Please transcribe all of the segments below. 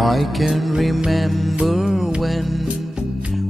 I can remember when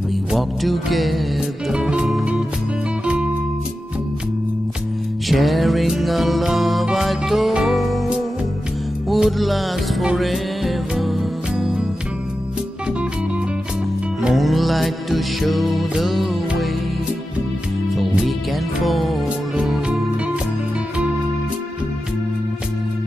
we walked together, sharing a love I thought would last forever. Moonlight to show the way so we can follow.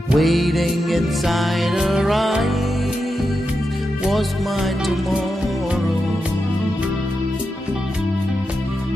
Waiting inside her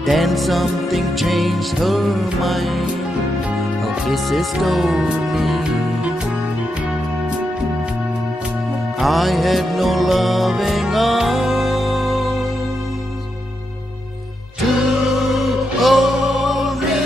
Then something changed her mind. Her kisses told me I had no loving arms to hold me.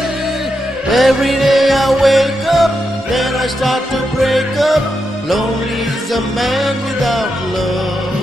Every day I wake up, then I start to break up. Lonely is a man without love.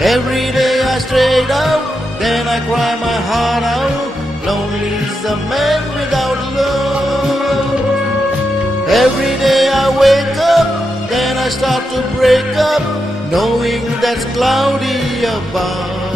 Every day I straight out, then I cry my heart out. Lonely is a man without love. Every day I wake up, then I start to break up, knowing that's cloudy above.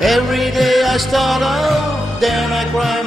Every day I start out, then I cry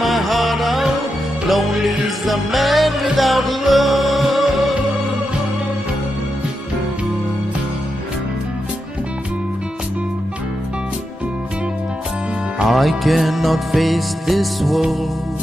I cannot face this world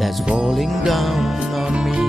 that's falling down on me.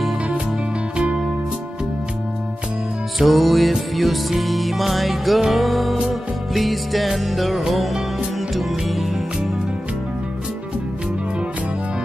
So if you see my girl, please send her home to me.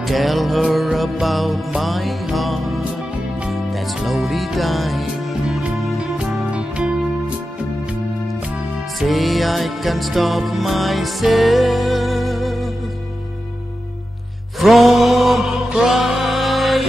Tell her about my heart that's slowly dying. Say I can stop myself from crying.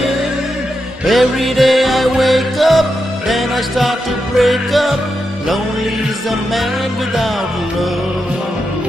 Every day I wake up, then I start to break up. Lonely is a man without love.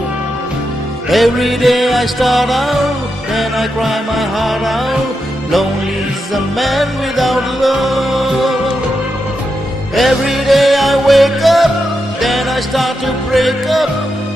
Every day I start out, then I cry my heart out. Lonely is a man without love. Every day I wake up, then I start to break up,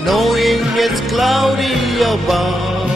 knowing it's cloudy above.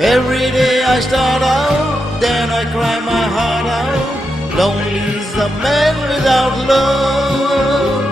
Every day I start out, then I cry my heart out. Lonely is a man without love.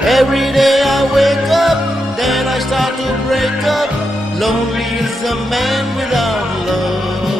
Every day I wake up, then I start to break up. Lonely is a man without love.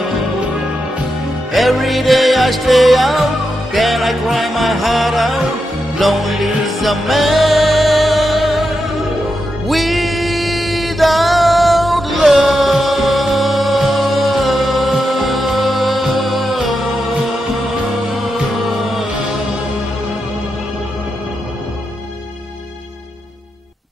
Every day I stay out, then I cry my heart out. Lonely is a man